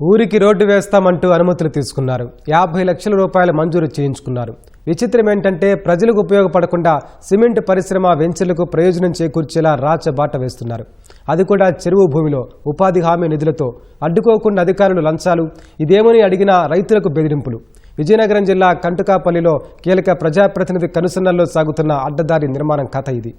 ఊరికి రోడ్డు వేస్తామంటూ అనుమతులు తీసుకున్నారు. యాభై లక్షల రూపాయలు మంజూరు చేయించుకున్నారు. విచిత్రం ఏంటంటే ప్రజలకు ఉపయోగపడకుండా సిమెంట్ పరిశ్రమ వెంచర్లకు ప్రయోజనం చేకూర్చేలా రాచబాట వేస్తున్నారు. అది కూడా చెరువు భూమిలో ఉపాధి హామీ నిధులతో. అడ్డుకోకుండా అధికారులు లంచాలు. ఇదేమని అడిగిన రైతులకు బెదిరింపులు. విజయనగరం జిల్లా కంటుకాపల్లిలో కీలక ప్రజాప్రతినిధి కనుసన్నల్లో సాగుతున్న అడ్డదారి నిర్మాణం కథ ఇది.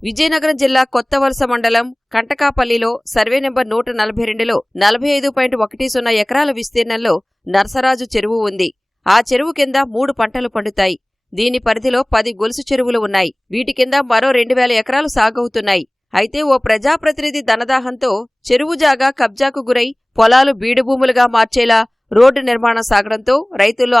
విజయనగరం జిల్లా కొత్త వలస మండలం కంటకాపల్లిలో సర్వే నెంబర్ నూట నలభై రెండులో నలభై ఐదు పాయింట్ ఒకటి సున్నా ఎకరాల విస్తీర్ణంలో నర్సరాజు చెరువు ఉంది. ఆ చెరువు కింద మూడు పంటలు పండుతాయి. దీని పరిధిలో పది గొలుసు చెరువులు ఉన్నాయి. వీటి కింద మరో రెండు వేల ఎకరాలు సాగవుతున్నాయి. అయితే ఓ ప్రజాప్రతినిధి ధనదాహంతో చెరువు జాగా కబ్జాకు గురై పొలాలు బీడుభూములుగా మార్చేలా రోడ్డు నిర్మాణం సాగడంతో రైతుల్లో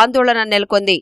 ఆందోళన నెలకొంది.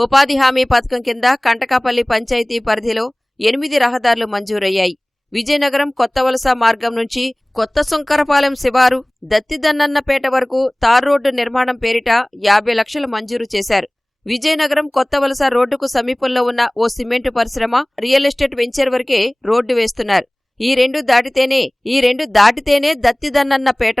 ఉపాధి హామీ పథకం కింద కంటకాపల్లి పంచాయతీ పరిధిలో ఎనిమిది రహదారులు మంజూరయ్యాయి. విజయనగరం కొత్త వలస మార్గం నుంచి కొత్త సుంకరపాలెం శివారు దత్తిదన్నన్నపేట వరకు తార్ రోడ్డు నిర్మాణం పేరిట యాభై లక్షలు మంజూరు చేశారు. విజయనగరం కొత్త వలస రోడ్డుకు సమీపంలో ఉన్న ఓ సిమెంటు పరిశ్రమ రియల్ ఎస్టేట్ వెంచర్ వరకే రోడ్డు వేస్తున్నారు. ఈ రెండు దాటితేనే ఈ రెండు దాటితేనే దత్తిదన్నన్న పేట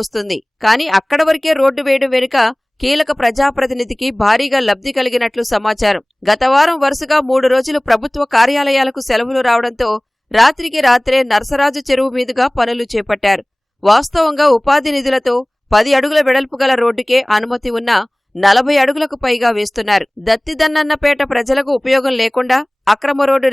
వస్తుంది. కానీ అక్కడ వరకే రోడ్డు వేయడం వెనుక కీలక ప్రజాప్రతినిధికి భారీగా లబ్ధి కలిగినట్లు సమాచారం. గత వారం వరుసగా మూడు రోజులు ప్రభుత్వ కార్యాలయాలకు సెలవులు రావడంతో రాత్రికి రాత్రే నర్సరాజు చెరువు మీదుగా పనులు చేపట్టారు. వాస్తవంగా ఉపాధి నిధులతో పది అడుగుల వెడల్పు గల రోడ్డుకే అనుమతి ఉన్నా నలభై అడుగులకు పైగా వేస్తున్నారు. దత్తిదన్నన్నపేట ప్రజలకు ఉపయోగం లేకుండా అక్రమ రోడ్డు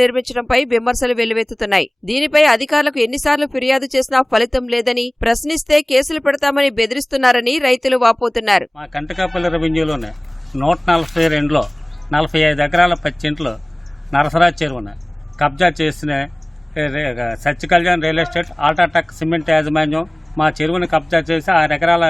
నిర్మించడంపై విమర్శలు వెల్లువెత్తుతున్నాయి. దీనిపై అధికారులకు ఎన్నిసార్లు ఫిర్యాదు చేసినా ఫలితం లేదని ప్రశ్నిస్తే కేసులు పెడతామని బెదిరిస్తున్నారని రైతులు వాపోతున్నారు. మా కంటకాపల్లి రెవెన్యూలోనే నూట నలభై రెండులో నలభై ఐదు ఎకరాల పచ్చింట్లో నరసరాజ్ చెరువున కబ్జా చేసిన ఏ, కళ్యాణ్ రియల్ ఎస్టేట్ ఆల్టాటెక్ సిమెంట్ యాజమాన్యం మా చెరువును కబ్జా చేసి ఆరు ఎకరాల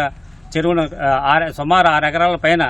చెరువును ఆరు సుమారు ఆరు ఎకరాల పైన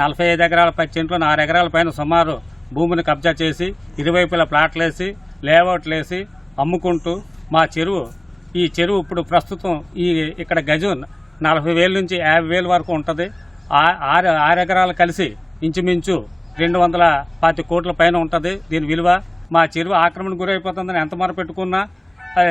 నలభై ఐదు ఎకరాల పచ్చింట్లో ఆరు ఎకరాల పైన సుమారు భూమిని కబ్జా చేసి ఇరువైపుల ప్లాట్లేసి లేఅవుట్లేసి అమ్ముకుంటూ మా చెరువు ఈ చెరువు ఇప్పుడు ప్రస్తుతం ఈ ఇక్కడ గజం నలభై వేల నుంచి యాభై వేల వరకు ఉంటుంది. ఆ- ఆరు ఆరు ఎకరాలు కలిసి ఇంచుమించు రెండు వందల పాతి కోట్ల పైన ఉంటుంది దీని విలువ. మా చెరువు ఆక్రమణ గురైపోతుందని ఎంత మొర పెట్టుకున్నా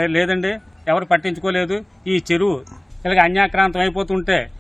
లేదండి ఎవరు పట్టించుకోలేదు. ఈ చెరువు ఇలాగ అన్యాక్రాంతం అయిపోతుంటే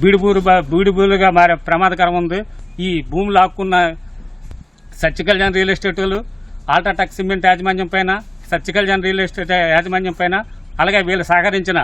బీడుబూరు బీడిబూరుగా మారే ప్రమాదకరం ఉంది. ఈ భూమి లాక్కున్న సత్యకళ్యాణ్ రియల్ ఎస్టేట్లు ఆల్ట్రాటెక్ సిమెంట్ యాజమాన్యం పైన సత్యకళ్యాణ్ రియల్ ఎస్టేట్ యాజమాన్యం పైన అలాగే వీళ్ళు సహకరించిన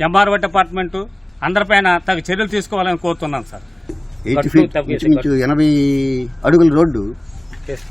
ఎంఆర్ఓ డిపార్ట్మెంటు అందరిపైన తగు చర్యలు తీసుకోవాలని కోరుతున్నాను సార్. ఇంచుమించు ఎనభై అడుగుల రోడ్డు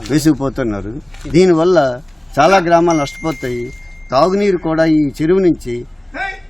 వేసుకుపోతున్నారు. దీనివల్ల చాలా గ్రామాలు నష్టపోతాయి. తాగునీరు కూడా ఈ చెరువు నుంచి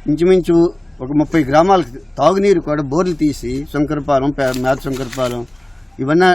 ఇంచుమించు ఒక ముప్పై గ్రామాలకు తాగునీరు కూడా బోర్లు తీసి శంకరపాలెం పే- మేత శంకరపాలెం ఇవన్నీ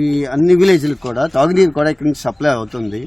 ఈ అన్ని విలేజ్లకు కూడా తాగునీరు కూడా ఇక్కడి నుంచి సప్లై అవుతుంది.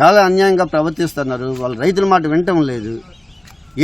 చాలా అన్యాయంగా ప్రవర్తిస్తున్నారు. వాళ్ళ రైతుల మాట వినటం లేదు.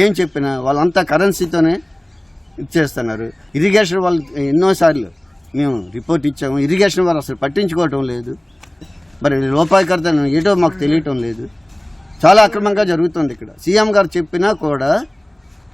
ఏం చెప్పినా వాళ్ళంతా కరెన్సీతోనే ఇచ్చేస్తున్నారు. ఇరిగేషన్ వాళ్ళు ఎన్నోసార్లు మేము రిపోర్ట్ ఇచ్చాము. ఇరిగేషన్ వారు అసలు పట్టించుకోవటం లేదు. మరి లోపాయకర్తను ఏటో మాకు తెలియటం లేదు. చాలా అక్రమంగా జరుగుతుంది ఇక్కడ. సీఎం గారు చెప్పినా కూడా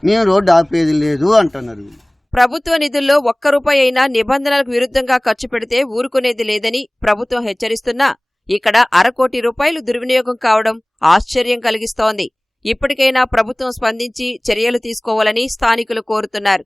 మేము రోడ్డు ఆపేది లేదు అంటున్నారు. వీళ్ళు. ప్రభుత్వ నిధుల్లో ఒక్క రూపాయి అయినా నిబంధనలకు విరుద్ధంగా ఖర్చు పెడితే ఊరుకునేది లేదని ప్రభుత్వం హెచ్చరిస్తున్నా. ఇక్కడ అరకోటి రూపాయలు దుర్వినియోగం కావడం ఆశ్చర్యం కలిగిస్తోంది. ఇప్పటికైనా ప్రభుత్వం స్పందించి చర్యలు తీసుకోవాలని స్థానికులు కోరుతున్నారు.